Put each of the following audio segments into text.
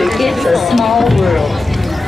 To It's a Small World.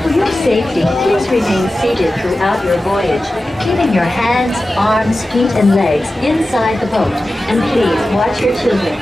For your safety, please remain seated throughout your voyage, keeping your hands, arms, feet, and legs inside the boat. And please watch your children.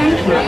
Thank you.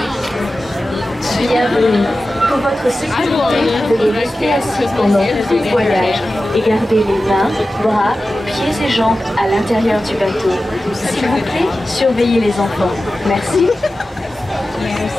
Bienvenue. Pour votre sécurité, veuillez rester assis pendant tout le voyage et garder les mains, bras, pieds et jambes à l'intérieur du bateau. S'il vous plaît, surveillez les enfants. Merci.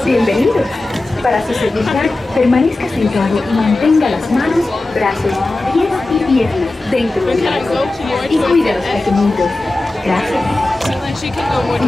Bienvenidos. Para su seguridad, permanezca sentado y mantenga las manos, brazos, pies y piernas dentro del barco. Y cuide los pequeñitos. Gracias.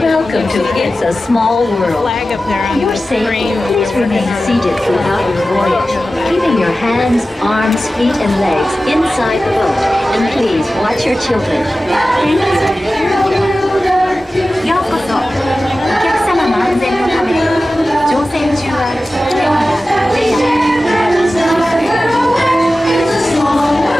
Welcome to It's a Small World. flag up there on For your the safety, please remain seated throughout your voyage, keeping your hands, arms, feet, and legs inside the boat. And please watch your children. Thank you.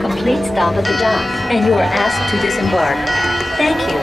Complete stop at the dock, and you are asked to disembark. Thank you.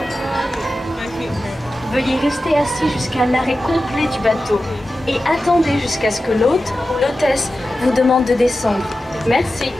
Veuillez rester assis jusqu'à l'arrêt complet du bateau et attendez jusqu'à ce que l'hôte, l'hôtesse, vous demande de descendre. Merci.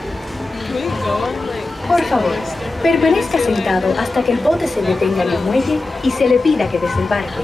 Por favor, permanezca sentado hasta que el bote se detenga en el muelle y se le pida que desembarque.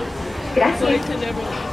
Gracias.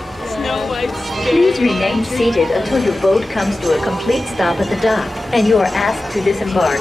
Please remain seated until your boat comes to a complete stop at the dock, and you are asked to disembark.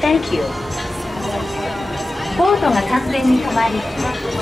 Thank you. ボートが完全に止まり、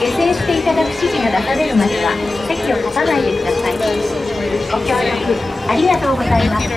下船していただく指示が出されるまでは席を立たないでください。ご協力ありがとうございます。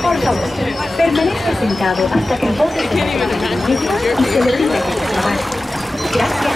Por favor, permanezca sentado hasta que el bote se detenga en el muelle y se le pida que desembarque. Gracias.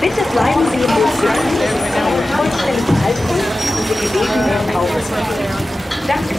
Bitte bleiben Sie im Boot sitzen, bis es zu einem vollständigen Halt kommt und. Danke.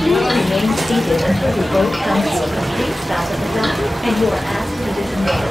Please remain seated until your boat comes to a complete stop at the dock, and you are asked to disembark.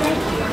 Thank you.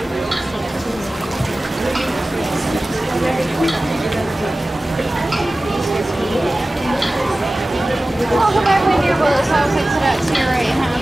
Welcome back with your boat, so I'll fix it up to your right hand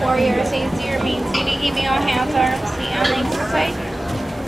Warrior Savior means city email hands arms the only site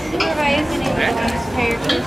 supervise and influence prior to the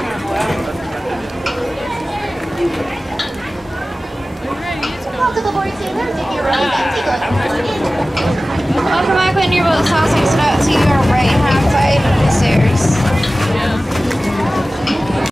Welcome back when your boat tossing to your right hand side of the stairs.